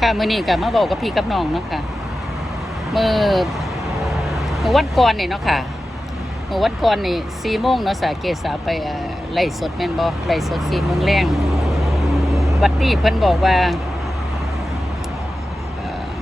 ค่ะมือนี้ก็มาบอกกับพี่กับน้องเนาะค่ะเมื่อเมื่อวันก่อนนี่เนาะค่ะเมื่อวันก่อนนี่สี่โมงเนาะสาเกษาไปไล่สดแม่นบ่ไล่สดสี่โมงแรงวัดนี้เพิ่นบอกว่า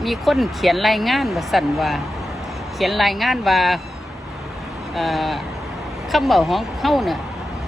มีคนเขียนรายงานว่าสั่นว่า เขียนรายงานว่าคำเบาของเฮาเนี่ย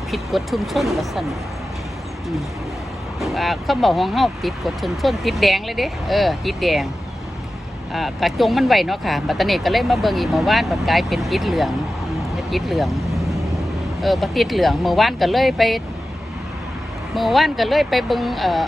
ผิดกฎชุมชนว่าสั่นอืม เขาบอกของเฮาติดกดชนชนติดแดงเลยเด้เออติดแดงกระจงมันไหวเนาะค่ะ บัตรนี้ก็เลยมาเบิ่งอีกเมื่อวานบัดกลายเป็นติดเหลืองติดเหลือง เออบัติดเหลืองเมื่อวานก็เลยไป เมื่อวานก็เลยไปเบิ่งเอ่อ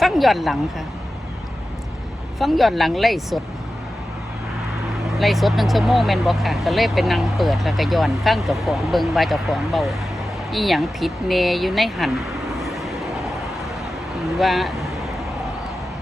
ฟังย้อนหลังค่ะ ฟังย้อนหลังไล่สดไล่สดหนึ่งชั่วโมงแมนบ่ค่ะ ก็เลยไปนั่งเปิดแล้วก็ย้อนฟังเจ้าของเบิ่งว่าเจ้าของเบาอีหยังผิดเนอยู่ในหัน ว่า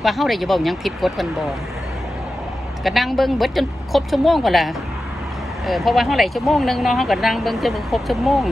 ว่าเฮาได้จะบอกยังผิดกฎเพิ่นบ่ก็นั่งเบิ่งเบิดจนครบชั่วโมงพุ่นล่ะเออเพราะว่าเฮาไหลชั่วโมงหนึงเนาะเฮาก็นั่งเบิ่งจนครบชั่วโมง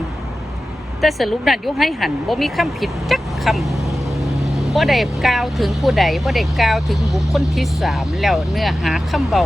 แต่สรุปนั้นอยู่ให้หันบ่มีคำผิดจักคำบ่ได้กล่าวถึงผู้ใดบ่ได้กล่าวถึงบุคคลที่สามแล้วเนื้อหาคำเบา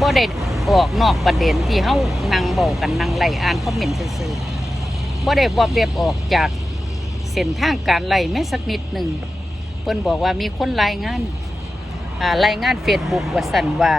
บ่ได้ออกนอกประเด็นที่เฮานั่งเบากันนั่งไล่อ่านคอมเมนต์ซื่อๆบ่ได้บอเบียบออกจาก เส้นทางการไล่แม้สักนิดหนึ่งเพิ่นบอกว่ามีคนรายงานรายงานเฟซบุ๊กว่าสันว่า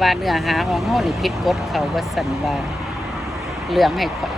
ว่าเนื้อหาของเฮานี่ผิดกฎเขาว่าสันว่าเหลืองให้ข่อย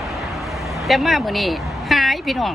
แต่มาเมื้อนี้หายพี่น้อง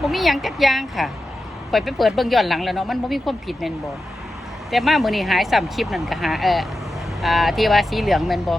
บ่มีหยังจักอย่างค่ะข่อยไปเปิดเบิ่งย้อนหลังแล้วเนาะมันบ่มีความผิดแม่นบ่แต่มาเมื้อนี้หายซ้ำคลิปนั่นก็หาเอออ่าที่ว่าสีเหลืองแม่นบ่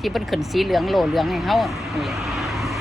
ที่เพิ่นขึ้นสีเหลืองโลเหลืองให้เฮานั่นแหละ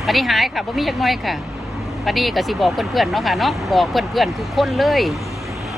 บัดนี้หายค่ะบ่มีจักหน้อยค่ะ วันนี้ก็สิบอกเพื่อนๆเนาะค่ะเนาะบอกเพื่อนๆทุกคนเลย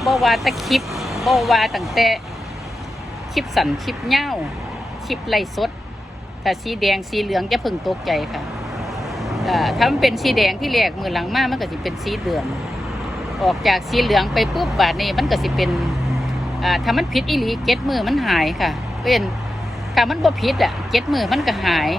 บ่ว่าแตะคลิปบ่ว่าตั้งแต่คลิปสั่นคลิปเง่าคลิปไล่สดถ้าสีแดงสีเหลืองจะพิ่งตกใจค่ะอ่าถ้ามันเป็นสีแดงที่แรกมือหลังมามันก็สิเป็นสีเหลืองออกจากสีเหลืองไปปุ๊บบาดนี้มันก็สิเป็นถ้ามันผิดอีหลีเก็ดมือมันหายค่ะเป็นถ้ามันบ่ผิดอะเก็ดมือมันก็หาย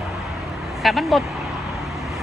ถ้ามันบ่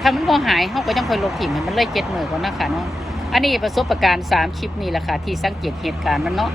ถ้ามันบ่หายเขาก็ยังคอยลบถิ่มมันเลยเจ็ดมือก่อนนะคะเนาะอันนี้ประสบการณ์สามคลิปนี่แหละค่ะ ที่สังเกตเหตุการณ์มันเนาะ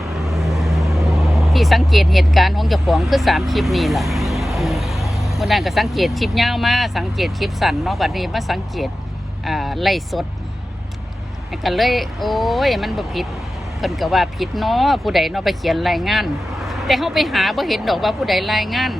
ที่สังเกตเหตุการณ์ของเจ้าของคือสามคลิปนี่แหละอืมวันนั้นก็สังเกตคลิปยาวมาสังเกตคลิปสั้นเนาะบัดนี้มาสังเกตอ่าไล่สดก็เลย โอ้ย มันบ่ผิดเพิ่นก็ว่าผิดเนาะผู้ใดเนาะไปเขียนรายงาน แต่เฮาไปหาบ่เห็นดอกว่าผู้ใดรายงาน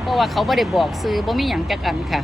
เพราะว่าเขาบ่ได้บอกซื้อบ่มีหยังจักอันค่ะ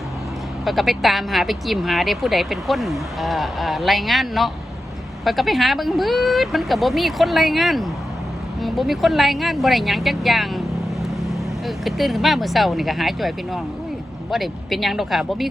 อยก็ไปตามหาไปกิมหาเด้ผู้ใดเป็นคนรายงานเนาะข้อยก็ไปหาเบิ่งมืดมันก็บบ่มีคนรายงานบ่มีคนรายงานบ่ได้หยังจักอย่างเออคือตื่นขึ้นมาเมื่อเช้านี่ก็หายจ่อยพี่น้องอุ้ยบ่ได้เป็นหยังดอกค่ะบ่มี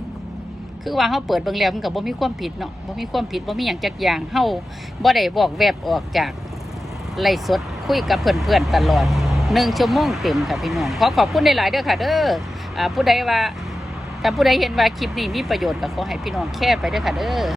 คือว่าเฮาเปิดเบิ่งแล้วมันก็บ่มีความผิดเนาะบ่มีความผิดบ่มีหยังจักอย่างเฮาบ่ได้บอกแวบออกจากไลฟ์สดคุยกับเพื่อนๆตลอดหนึ่งชั่วโมงเต็มค่ะพี่น้องขอขอบคุณหลายๆเด้อค่ะ เด้ออ่าผู้ใดว่า ถ้าผู้ใดเห็นว่าคลิปนี้มีประโยชน์ก็ขอให้พี่น้องแค่ไปด้วยค่ะเด้อ